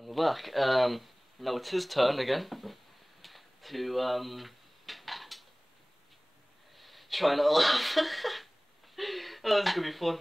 And we're back. Um, now it's his turn again to um, try not to laugh. oh, this is gonna be fun.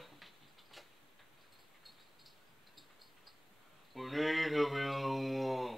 We need to build a wall.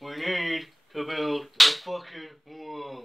We need to build a fucking wall.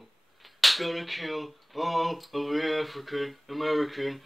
Gonna kill all of the African American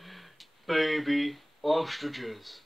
baby ostriches.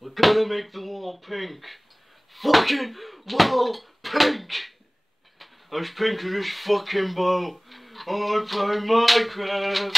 We're gonna make the wall pink. Fucking wall pink! As pink as this fucking bow. I play Minecraft.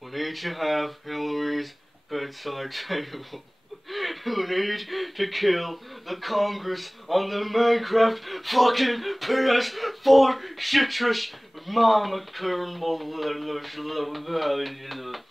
We need to have Hillary's bedside table. we need to kill the Congress on the Minecraft fucking PS4 citrus mama kernel.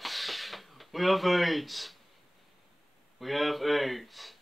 We have AIDS. We have AIDS.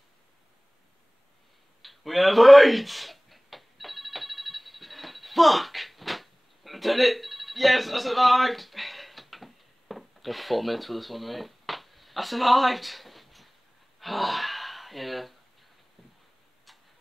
We have AIDS! Fuck! Done it! Yes, I survived! You have four minutes for this one, right? I survived! yeah.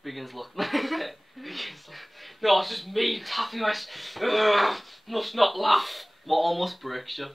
Begins luck. no, it's just me tapping my. Ugh, must not laugh. what almost breaks you?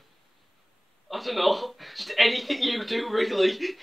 I don't know. Just anything you do, really.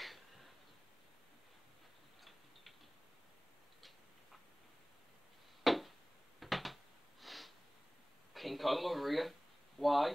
King Kong Maria. Why?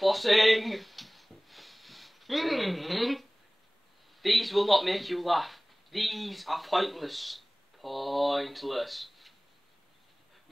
Flossing! Mm-hmm. These will not make you laugh. These are pointless. Pointless.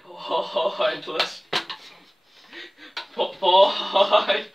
Pointless. Po- Point.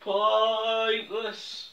Pointless.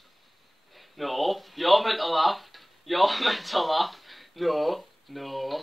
No, you're meant to laugh. You're meant to laugh. No, no.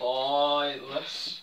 Pointless.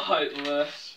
Pointless.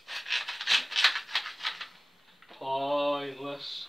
Pointless.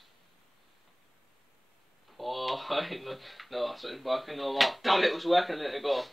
Pointless. No, that's not working no more. Damn it, was working a minute ago.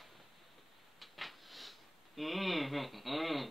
Mm-hmm.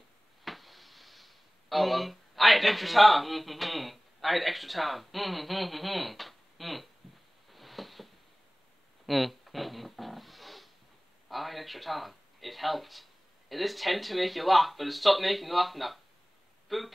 Oh well. I had extra time. Mm-hmm. I had extra time. Mm-hmm. Mm-hmm. I had extra time. It helped. It is tend to make you laugh, but it stopped making you laugh now. Boop.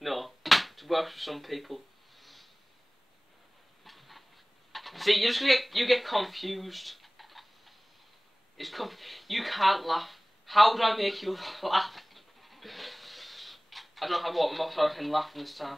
No. It works for some people. See, you just get you get confused. It's conf- you can't laugh. How do I make you laugh? I don't have what motto I can laugh this time.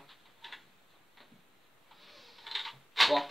Flop.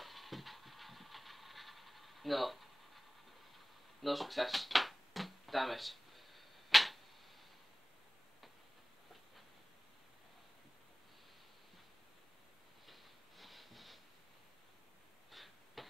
No. No success. Damn it.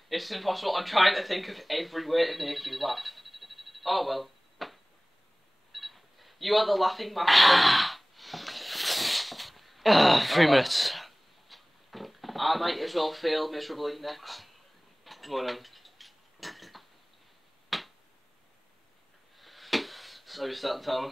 It's impossible. I'm trying to think of every way to make you laugh. Oh well. You are the laughing master. Ah, three Oh. minutes. I might as well fail miserably next. Go on the timer.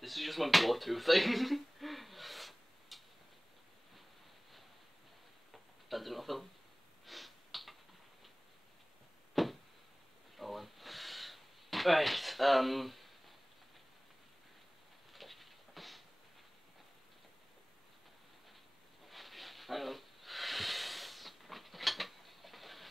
This is just my go-to thing. that did not film. Oh, well. Right. Um.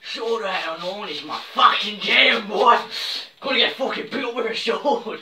Showdown on is my fucking jam, boy. Gonna get fucking up with a sword.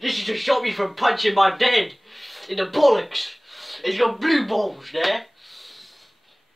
This is to stop me from punching my dad in the bollocks. He's got blue balls there.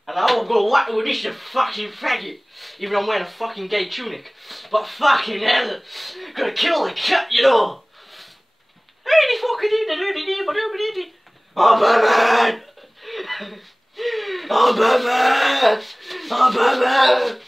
And I'm gonna whack with this fucking faggot. Even though I'm wearing a fucking gay tunic. But fucking hell, gonna kill the cat, you know. Hey, fucking I'm Batman! I'm Batman! I'm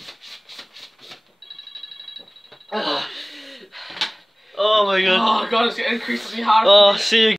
Oh my god. Oh god, it's getting increasingly hard. Oh, see you.